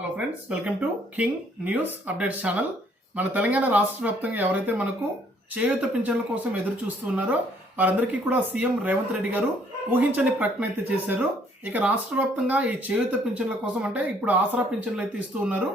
Hello friends welcome to king news updates channel మన తెలంగాణ రాష్ట్ర వ్యాప్తంగా ఎవరైతే మనకు చేయూత పింఛన్ల కోసం ఎదురు చూస్తున్నారో వారందరికీ కూడా సీఎం రేవంత్ రెడ్డి గారు ఊహించని ప్రకటన అయితే చేశారు. ఇక రాష్ట్ర వ్యాప్తంగా ఈ చేయూత పింఛన్ల కోసం అంటే ఇప్పుడు ఆసరా పింఛన్లు అయితే ఇస్తూ ఉన్నారు.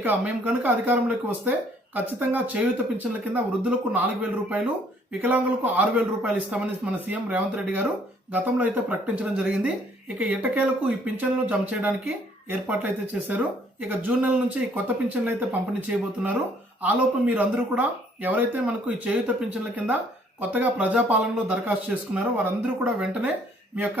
ఇక మేము కనుక అధికారంలోకి వస్తే ఖచ్చితంగా చేయూత పింఛన్ల కింద వృద్ధులకు నాలుగు వేల రూపాయలు వికలాంగులకు ఆరు వేల రూపాయలు ఇస్తామని మన సీఎం రేవంత్ రెడ్డి గారు గతంలో అయితే ప్రకటించడం జరిగింది. ఇక ఇటకేలకు ఈ పింఛన్లు జమ చేయడానికి ఏర్పాట్లు అయితే చేశారు. ఇక జూన్ నెల నుంచి ఈ కొత్త పింఛన్లు అయితే పంపిణీ చేయబోతున్నారు. ఆలోపు మీరు అందరూ కూడా ఎవరైతే మనకు ఈ చేయుత పింఛన్ల కింద కొత్తగా ప్రజాపాలనలో దరఖాస్తు చేసుకున్నారో వారందరూ కూడా వెంటనే మీ యొక్క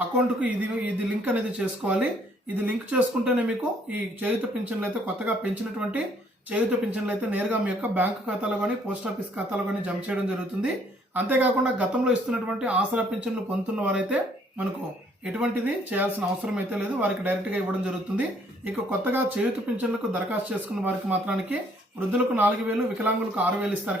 అకౌంట్కు ఇది ఇది లింక్ అనేది చేసుకోవాలి. ఇది లింక్ చేసుకుంటేనే మీకు ఈ చేయుత పింఛన్లు అయితే కొత్తగా పెంచినటువంటి చేయుత పింఛన్లు అయితే నేరుగా మీ యొక్క బ్యాంకు ఖాతాలో కానీ పోస్ట్ ఆఫీస్ ఖాతాలో కానీ జమ చేయడం జరుగుతుంది. అంతేకాకుండా గతంలో ఇస్తున్నటువంటి ఆసరా పింఛన్లు పొందుతున్న వారైతే మనకు ఎటువంటిది చేయాల్సిన అవసరం అయితే లేదు. వారికి డైరెక్ట్గా ఇవ్వడం జరుగుతుంది. ఇక కొత్తగా చేయూత పింఛన్లకు దరఖాస్తు చేసుకున్న వారికి మాత్రానికి వృద్ధులకు నాలుగు వేలు వికలాంగులకు ఆరు వేలు ఇస్తారు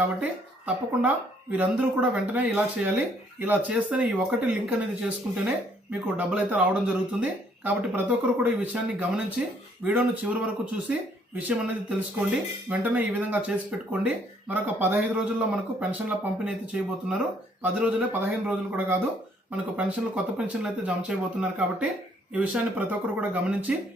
కాబట్టి తప్పకుండా వీరందరూ కూడా వెంటనే ఇలా చేయాలి. ఇలా చేస్తేనే ఈ ఒకటి లింక్ అనేది చేసుకుంటేనే మీకు డబ్బులు అయితే రావడం జరుగుతుంది. కాబట్టి ప్రతి ఒక్కరు కూడా ఈ విషయాన్ని గమనించి వీడియోను చివరి వరకు చూసి విషయం అనేది తెలుసుకోండి. వెంటనే ఈ విధంగా చేసి పెట్టుకోండి. మరొక పదహైదు రోజుల్లో మనకు పెన్షన్ల పంపిణీ అయితే చేయబోతున్నారు. పది రోజులే పదిహేను రోజులు కూడా కాదు. మనకు పెన్షన్లు కొత్త పెన్షన్లు అయితే జమ చేయబోతున్నారు కాబట్టి ఈ విషయాన్ని ప్రతి ఒక్కరు కూడా గమనించి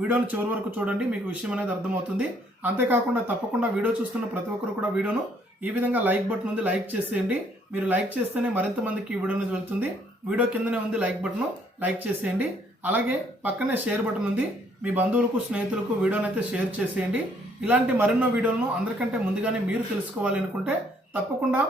వీడియోను చివరి వరకు చూడండి మీకు విషయం అనేది అర్థమవుతుంది. అంతేకాకుండా తప్పకుండా వీడియో చూస్తున్న ప్రతి ఒక్కరు కూడా వీడియోను ఈ విధంగా లైక్ బటన్ ఉంది లైక్ చేసేయండి. మీరు లైక్ చేస్తేనే మరింత మందికి ఈ వీడియో అనేది వెళ్తుంది. వీడియో కిందనే ఉంది లైక్ బటన్ లైక్ చేసేయండి. అలాగే పక్కనే షేర్ బటన్ ఉంది. మీ బంధువులకు స్నేహితులకు వీడియోని అయితే షేర్ చేసేయండి. ఇలాంటి మరెన్నో వీడియోలను అందరికంటే ముందుగానే మీరు తెలుసుకోవాలి అనుకుంటే తప్పకుండా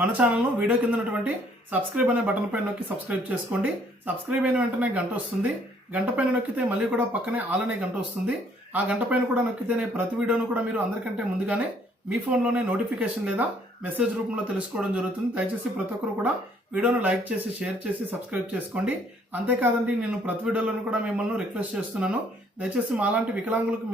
మన ఛానల్ను వీడియో కింద ఉన్నటువంటి సబ్స్క్రైబ్ అనే బటన్ పైన నొక్కి సబ్స్క్రైబ్ చేసుకోండి. సబ్స్క్రైబ్ అయిన వెంటనే గంట వస్తుంది. గంట పైన నొక్కితే మళ్ళీ కూడా పక్కనే ఆల్ అనే గంట వస్తుంది. ఆ గంట పైన కూడా నొక్కితేనే ప్రతి వీడియోను కూడా మీరు అందరికంటే ముందుగానే మీ ఫోన్లోనే నోటిఫికేషన్ లేదా మెసేజ్ రూపంలో తెలుసుకోవడం జరుగుతుంది. దయచేసి ప్రతి ఒక్కరు కూడా వీడియోను లైక్ చేసి షేర్ చేసి సబ్స్క్రైబ్ చేసుకోండి. అంతేకాదండి నేను ప్రతి వీడియోలను కూడా మిమ్మల్ని రిక్వెస్ట్ చేస్తున్నాను. దయచేసి మాలాంటి వికలాంగులకు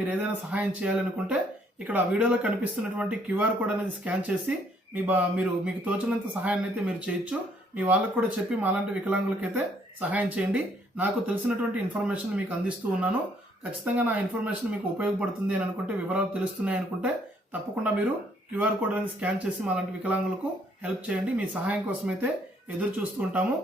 మీరు ఏదైనా సహాయం చేయాలనుకుంటే ఇక్కడ వీడియోలో కనిపిస్తున్నటువంటి క్యూఆర్ కోడ్ అనేది స్కాన్ చేసి మీ బా మీరు మీకు తోచినంత సహాయాన్ని అయితే మీరు చేయొచ్చు. మీ వాళ్ళకు కూడా చెప్పి మాలాంటి వికలాంగులకైతే సహాయం చేయండి. నాకు తెలిసినటువంటి ఇన్ఫర్మేషన్ మీకు అందిస్తూ ఉన్నాను. ఖచ్చితంగా నా ఇన్ఫర్మేషన్ మీకు ఉపయోగపడుతుంది అని అనుకుంటే వివరాలు తెలుస్తున్నాయి అనుకుంటే తప్పకుండా మీరు క్యూఆర్ కోడ్ అనేది స్కాన్ చేసి మాలాంటి వికలాంగులకు హెల్ప్ చేయండి. మీ సహాయం కోసం అయితే ఎదురు చూస్తూ ఉంటాము.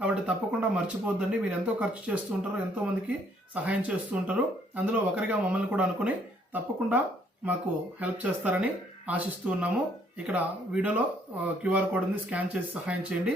కాబట్టి తప్పకుండా మర్చిపోద్దండి మీరు ఎంతో ఖర్చు చేస్తూ ఉంటారు ఎంతో మందికి సహాయం చేస్తూ ఉంటారు. అందులో ఒకరిగా మమ్మల్ని కూడా అనుకుని తప్పకుండా మాకు హెల్ప్ చేస్తారని ఆశిస్తూ ఉన్నాము. ఇక్కడ వీడియోలో క్యూఆర్ కోడ్ ఉంది స్కాన్ చేసి సహాయం చేయండి.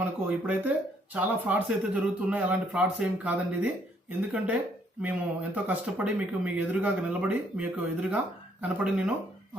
మనకు ఇప్పుడైతే చాలా ఫ్రాడ్స్ అయితే జరుగుతున్నాయి. అలాంటి ఫ్రాడ్స్ ఏం కాదండి ఇది. ఎందుకంటే మేము ఎంతో కష్టపడి మీకు మీ ఎదురుగా నిలబడి మీకు ఎదురుగా కనపడి నేను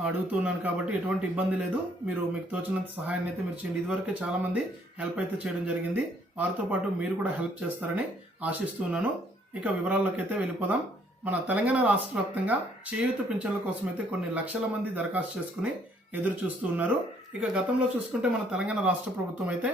అడుగుతున్నాను కాబట్టి ఎటువంటి ఇబ్బంది లేదు. మీరు మీకు తోచినంత సహాయాన్ని అయితే మీరు చేయండి. ఇదివరకే చాలామంది హెల్ప్ అయితే చేయడం జరిగింది. వారితో పాటు మీరు కూడా హెల్ప్ చేస్తారని ఆశిస్తున్నాను ఇక వివరాల్లోకి అయితే వెళ్ళిపోదాం. మన తెలంగాణ రాష్ట్ర వ్యాప్తంగా చేయూత పింఛన్ల కోసం అయితే కొన్ని లక్షల మంది దరఖాస్తు చేసుకుని ఎదురు చూస్తూ ఉన్నారు. ఇక గతంలో చూసుకుంటే మన తెలంగాణ రాష్ట్ర ప్రభుత్వం అయితే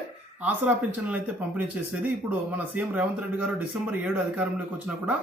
ఆసరా పింఛన్లు అయితే పంపిణీ చేసేది. ఇప్పుడు మన సీఎం రేవంత్ రెడ్డి గారు డిసెంబర్ ఏడు అధికారంలోకి వచ్చినా కూడా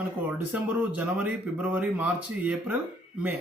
మనకు డిసెంబరు జనవరి ఫిబ్రవరి మార్చి ఏప్రిల్ మే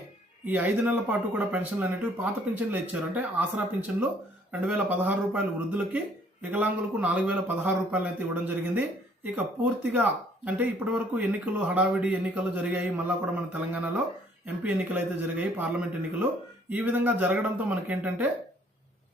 ఈ ఐదు నెలల పాటు కూడా పెన్షన్లు అనేటివి పాత పింఛన్లు ఇచ్చారు. అంటే ఆసరా పింఛన్లు రెండు వేల పదహారు రూపాయలు వృద్ధులకి వికలాంగులకు నాలుగు వేల పదహారు రూపాయలు అయితే ఇవ్వడం జరిగింది. ఇక పూర్తిగా అంటే ఇప్పటి వరకు ఎన్నికలు హడావిడి ఎన్నికలు జరిగాయి. మళ్ళా కూడా మన తెలంగాణలో ఎంపీ ఎన్నికలు అయితే జరిగాయి పార్లమెంట్ ఎన్నికలు. ఈ విధంగా జరగడంతో మనకేంటంటే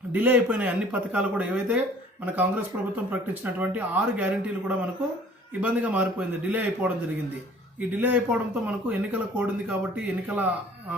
డిలే అయిపోయినాయి. అన్ని పథకాలు కూడా ఏవైతే మన కాంగ్రెస్ ప్రభుత్వం ప్రకటించినటువంటి ఆరు గ్యారంటీలు కూడా మనకు ఇబ్బందిగా మారిపోయింది. డిలే అయిపోవడం జరిగింది. ఈ డిలే అయిపోవడంతో మనకు ఎన్నికల కోడ్ ఉంది కాబట్టి ఎన్నికల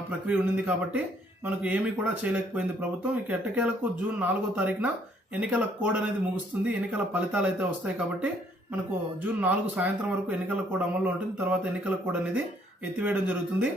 ప్రక్రియ ఉండింది కాబట్టి మనకు ఏమీ కూడా చేయలేకపోయింది ప్రభుత్వం. ఇక ఎట్టకేలకు జూన్ నాలుగో తారీఖున ఎన్నికల కోడ్ అనేది ముగుస్తుంది. ఎన్నికల ఫలితాలు అయితే వస్తాయి కాబట్టి మనకు జూన్ నాలుగు సాయంత్రం వరకు ఎన్నికల కోడ్ అమల్లో ఉంటుంది. తర్వాత ఎన్నికల కోడ్ అనేది ఎత్తివేయడం జరుగుతుంది.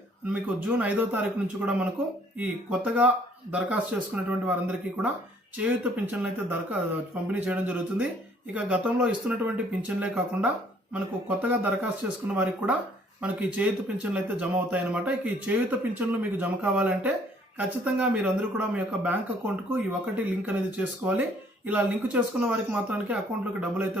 మీకు జూన్ ఐదో తారీఖు నుంచి కూడా మనకు ఈ కొత్తగా దరఖాస్తు చేసుకున్నటువంటి వారందరికీ కూడా చేయూత పింఛన్లు అయితే దరఖా పంపిణీ చేయడం జరుగుతుంది. ఇక గతంలో ఇస్తున్నటువంటి పింఛన్లే కాకుండా మనకు కొత్తగా దరఖాస్తు చేసుకున్న వారికి కూడా మనకి చేయుత చేయూత పింఛన్లు అయితే జమ అవుతాయన్నమాట. ఇక ఈ చేయూత పింఛన్లు మీకు జమ కావాలంటే ఖచ్చితంగా మీరందరూ కూడా మీ యొక్క బ్యాంక్ అకౌంట్కు ఈ ఒకటి లింక్ అనేది చేసుకోవాలి. ఇలా లింక్ చేసుకున్న వారికి మాత్రానికి అకౌంట్లోకి డబ్బులు అయితే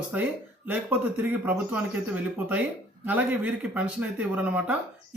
వస్తాయి. లేకపోతే తిరిగి ప్రభుత్వానికి అయితే వెళ్ళిపోతాయి. అలాగే వీరికి పెన్షన్ అయితే ఇవ్వరనమాట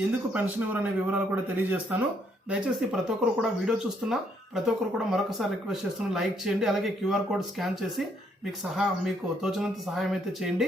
ఎందుకు పెన్షన్ ఇవ్వరనే వివరాలు కూడా తెలియజేస్తాను. దయచేసి ప్రతి ఒక్కరు కూడా వీడియో చూస్తున్నా ప్రతి ఒక్కరు కూడా మరొకసారి రిక్వెస్ట్ చేస్తున్నా లైక్ చేయండి. అలాగే క్యూఆర్ కోడ్ స్కాన్ చేసి మీకు సహా మీకు తోచినంత సహాయం అయితే చేయండి.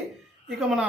ఇక మన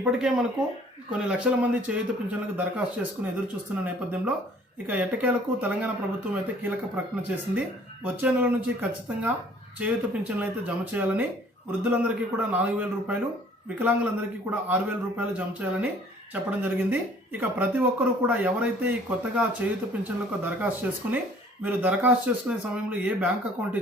ఇప్పటికే మనకు కొన్ని లక్షల మంది చేయూత పింఛన్లకు దరఖాస్తు చేసుకుని ఎదురు చూస్తున్న నేపథ్యంలో ఇక ఎట్టకేలకు తెలంగాణ ప్రభుత్వం అయితే కీలక ప్రకటన చేసింది. వచ్చే నెల నుంచి ఖచ్చితంగా చేయూత పింఛన్లు అయితే జమ చేయాలని వృద్ధులందరికీ కూడా నాలుగు వేల రూపాయలు వికలాంగులందరికీ కూడా ఆరు వేల రూపాయలు జమ చేయాలని చెప్పడం జరిగింది. ఇక ప్రతి ఒక్కరూ కూడా ఎవరైతే ఈ కొత్తగా చేయూత పింఛన్లకు దరఖాస్తు చేసుకుని మీరు దరఖాస్తు చేసుకునే సమయంలో ఏ బ్యాంక్ అకౌంట్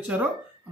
ఇచ్చారో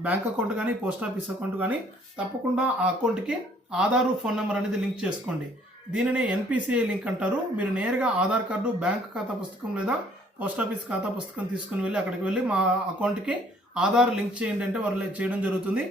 బ్యాంక్ అకౌంట్ కానీ పోస్ట్ ఆఫీస్ అకౌంట్ కానీ తప్పకుండా ఆ అకౌంట్కి ఆధారు ఫోన్ నెంబర్ అనేది లింక్ చేసుకోండి. దీనిని ఎన్పిసిఐ లింక్ అంటారు. మీరు నేరుగా ఆధార్ కార్డు బ్యాంక్ ఖాతా పుస్తకం లేదా పోస్ట్ ఆఫీస్ ఖాతా పుస్తకం తీసుకుని వెళ్ళి అక్కడికి వెళ్ళి మా అకౌంట్కి ఆధార్ లింక్ చేయండి అంటే వాళ్ళు చేయడం జరుగుతుంది.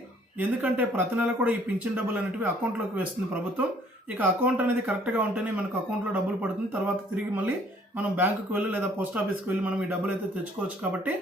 ఎందుకంటే ప్రతి నెల కూడా ఈ పింఛన్ డబ్బులు అనేటివి అకౌంట్లోకి వేస్తుంది ప్రభుత్వం. ఇక అకౌంట్ అనేది కరెక్ట్గా ఉంటేనే మనకు అకౌంట్లో డబ్బులు పడుతుంది. తర్వాత తిరిగి మళ్ళీ మనం బ్యాంకుకి వెళ్ళి లేదా పోస్ట్ ఆఫీస్కి వెళ్ళి మనం ఈ డబ్బులు అయితే తెచ్చుకోవచ్చు కాబట్టి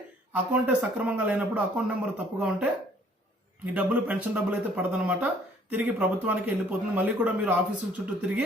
అకౌంటే సక్రమంగా లేనప్పుడు అకౌంట్ నెంబర్ తప్పుగా ఉంటే ఈ డబ్బులు పెన్షన్ డబ్బులు అయితే పడదనమాట తిరిగి ప్రభుత్వానికి వెళ్ళిపోతుంది. మళ్ళీ కూడా మీరు ఆఫీసుల చుట్టూ తిరిగి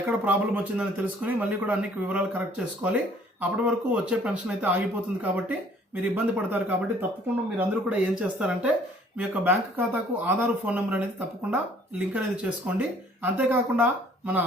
ఎక్కడ ప్రాబ్లం వచ్చిందని తెలుసుకుని మళ్ళీ కూడా అన్ని వివరాలు కరెక్ట్ చేసుకోవాలి. అప్పటి వరకు వచ్చే పెన్షన్ అయితే ఆగిపోతుంది కాబట్టి మీరు ఇబ్బంది పడతారు కాబట్టి తప్పకుండా మీరు అందరూ కూడా ఏం చేస్తారంటే మీ యొక్క బ్యాంక్ ఖాతాకు ఆధార్ ఫోన్ నెంబర్ అనేది తప్పకుండా లింక్ అనేది చేసుకోండి. అంతేకాకుండా మన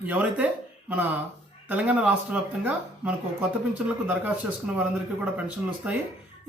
ఎవరైతే మన తెలంగాణ రాష్ట్ర వ్యాప్తంగా మనకు కొత్త పింఛన్లకు దరఖాస్తు చేసుకున్న వారందరికీ కూడా పెన్షన్లు వస్తాయి.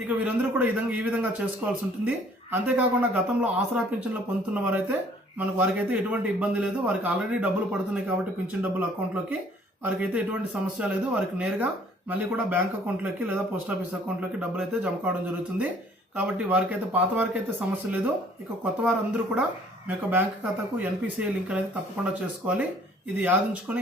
ఇక వీరందరూ కూడా ఈ విధంగా ఈ విధంగా చేసుకోవాల్సి ఉంటుంది. అంతేకాకుండా గతంలో ఆసరా పింఛన్లు పొందుతున్న వారైతే మనకు వారికైతే ఎటువంటి ఇబ్బంది లేదు. వారికి ఆల్రెడీ డబ్బులు పడుతున్నాయి కాబట్టి పింఛన్ డబ్బులు అకౌంట్లోకి. వారికైతే ఎటువంటి సమస్య లేదు. వారికి నేరుగా మళ్ళీ కూడా బ్యాంక్ అకౌంట్లోకి లేదా పోస్ట్ ఆఫీస్ అకౌంట్లోకి డబ్బులు అయితే జమ కావడం జరుగుతుంది. కాబట్టి వారికైతే పాత వారికైతే సమస్య లేదు. ఇక కొత్త వారందరూ కూడా మీ యొక్క బ్యాంక్ ఖాతాకు ఎన్పిసిఐ లింక్ అనేది తప్పకుండా చేసుకోవాలి. ఇది యాదించుకొని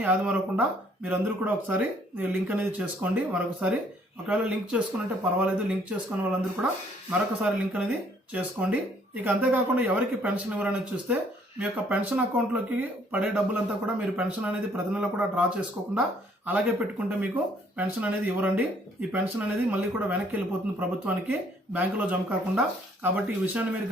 యాది మరవకుండా మీరందరూ కూడా ఒకసారి లింక్ అనేది చేసుకోండి. మరొకసారి ఒకవేళ లింక్ చేసుకున్నట్టే పర్వాలేదు. లింక్ చేసుకున్న వాళ్ళందరూ కూడా మరొకసారి లింక్ అనేది చేసుకోండి. ఇక అంతేకాకుండా ఎవరికి పెన్షన్ ఇవ్వరని చూస్తే మీ యొక్క పెన్షన్ అకౌంట్లోకి పడే డబ్బులంతా కూడా మీరు పెన్షన్ అనేది ప్రతి నెల కూడా డ్రా చేసుకోకుండా అలాగే పెట్టుకుంటే మీకు పెన్షన్ అనేది ఇవ్వరండి. ఈ పెన్షన్ అనేది మళ్ళీ కూడా వెనక్కి వెళ్ళిపోతుంది ప్రభుత్వానికి బ్యాంకులో జమ కాకుండా. కాబట్టి ఈ విషయాన్ని మీరు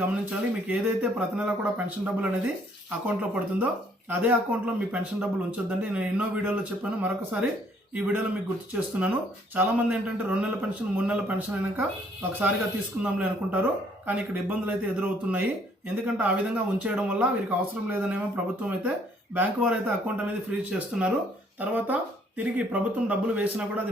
గమనించాలి. మీకు ఏదైతే ప్రతి నెల కూడా పెన్షన్ డబ్బులు అనేది అకౌంట్లో పడుతుందో అదే అకౌంట్లో మీ పెన్షన్ డబ్బులు ఉంచొద్దండి. నేను ఎన్నో వీడియోలో చెప్పాను. మరొకసారి ఈ వీడియోలో మీకు గుర్తు చేస్తున్నాను. చాలామంది ఏంటంటే రెండు నెలల పెన్షన్ మూడు నెలల పెన్షన్ అయినాక ఒకసారిగా తీసుకుందాంలే అనుకుంటారు. కానీ ఇక్కడ ఇబ్బందులు అయితే ఎదురవుతున్నాయి. ఎందుకంటే ఆ విధంగా ఉంచేయడం వల్ల వీరికి అవసరం లేదనేమో ప్రభుత్వం అయితే బ్యాంకు వారు అయితే అకౌంట్ అనేది ఫ్రీజ్ చేస్తున్నారు. తర్వాత తిరిగి ప్రభుత్వం డబ్బులు వేసినా కూడా అది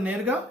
నేరుగా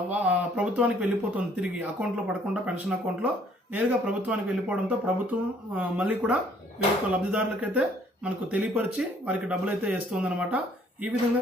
వా- ప్రభుత్వానికి వెళ్ళిపోతుంది తిరిగి అకౌంట్లో పడకుండా పెన్షన్ అకౌంట్లో. నేరుగా ప్రభుత్వానికి వెళ్ళిపోవడంతో ప్రభుత్వం మళ్ళీ కూడా వీరి యొక్క లబ్ధిదారులకైతే మనకు తెలియపరిచి వారికి డబ్బులు అయితే వేస్తుందన్నమాట. ఈ విధంగా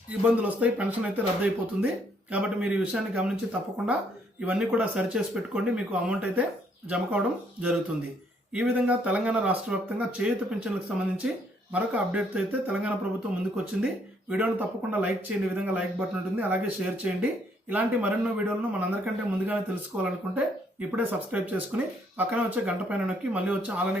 ఇబ్బందులు వస్తాయి పెన్షన్ అయితే రద్దు అయిపోతుంది కాబట్టి మీరు ఈ విషయాన్ని గమనించి తప్పకుండా ఇవన్నీ కూడా సరిచేసి పెట్టుకోండి. మీకు అమౌంట్ అయితే జమ కావడం జరుగుతుంది. ఈ విధంగా తెలంగాణ రాష్ట్ర వ్యాప్తంగా చేయూత పెన్షన్లకు సంబంధించి మరొక అప్డేట్ అయితే తెలంగాణ ప్రభుత్వం ముందుకు వచ్చింది. వీడియోను తప్పకుండా లైక్ చేయండి. ఈ విధంగా లైక్ బటన్ ఉంటుంది. అలాగే షేర్ చేయండి. ఇలాంటి మరెన్నో వీడియోలను మనందరికంటే ముందుగానే తెలుసుకోవాలనుకుంటే ఇప్పుడే సబ్స్క్రైబ్ చేసుకుని పక్కన వచ్చే గంట పైన నొక్కి మళ్ళీ వచ్చే ఆలనే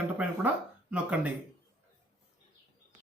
గంట పైన కూడా నొక్కండి.